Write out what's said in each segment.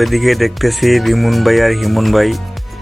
ওইদিকে দেখতেছি রিমুন ভাই আর হিমুন ভাই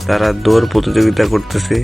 তারা দৌড় প্রতিযোগিতা করতেছে।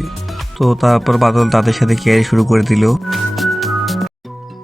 তো তারপর বাদল তাদের সাথে ক্যারি শুরু করে দিল।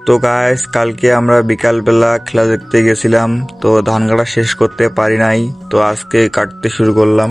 তো গাইস কালকে আমরা বিকালবেলা খেলা দেখতে গেছিলাম তো ধান কাটা শেষ করতে পারি নাই তো আজকে কাটতে শুরু করলাম।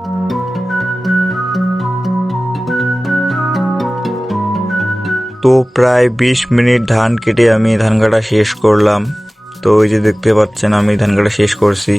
তো প্রায় বিশ মিনিট ধান কেটে আমি ধান কাটা শেষ করলাম। তো ওই যে দেখতে পাচ্ছেন আমি ধান কাটা শেষ করছি।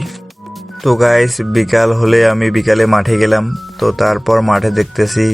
তো গাইস বিকাল হলে আমি বিকালে মাঠে গেলাম। তো তারপর মাঠে দেখতেছি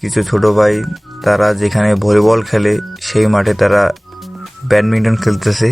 কিছু ছোট ভাই, তারা যেখানে ভলিবল খেলে, সেই মাঠে তারা ব্যাডমিন্টন খেলতেছে।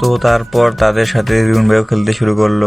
তো তারপর তাদের সাথে ভাইও খেলতে শুরু করল।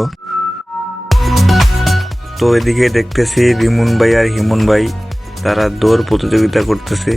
তো এদিকে দেখতেছি রিমুন ভাই আর হিমুন ভাই, তারা দৌড় প্রতিযোগিতা করতেছে।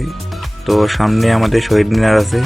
তো সামনে আমাদের শহীদ মিনার আছে।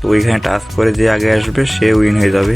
তো ওইখানে টাচ করে যে আগে আসবে, সে উইন হয়ে যাবে।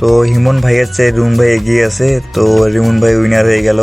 তো হিমন ভাইয়ের চেয়ে রুম ভাই এগিয়ে আছে। তো রিমন ভাই উইনার হয়ে গেল।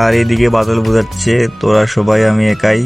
আর এদিকে বাদল বোঝাচ্ছে, তোরা সবাই আমি একাই,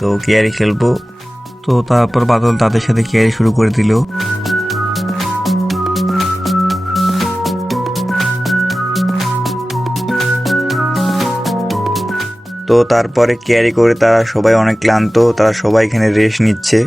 তো কেয়ারি খেলব। তো তারপর বাদল তাদের সাথে কেয়ারি শুরু করে দিল। তো তারপরে ক্যারি করে তারা সবাই অনেক ক্লান্ত, তারা সবাই এখানে রেস্ট নিচ্ছে।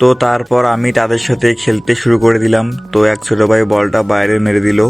তো তারপর আমি তাদের সাথে খেলতে শুরু করে দিলাম। তো এক ছোটো ভাই বলটা বাইরে মেরে দিল।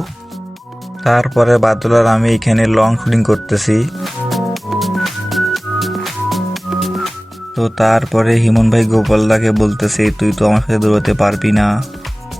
তারপরে বাদল আমি এখানে লং শুটিং করতেছি। তো তারপরে হিমন ভাই গোপালদাকে বলতেছে, তুই তো আমার সাথে দৌড়াতে পারবি না।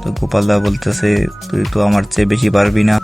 তো গোপালদা বলতেছে, তুই তো আমার চেয়ে বেশি পারবি না।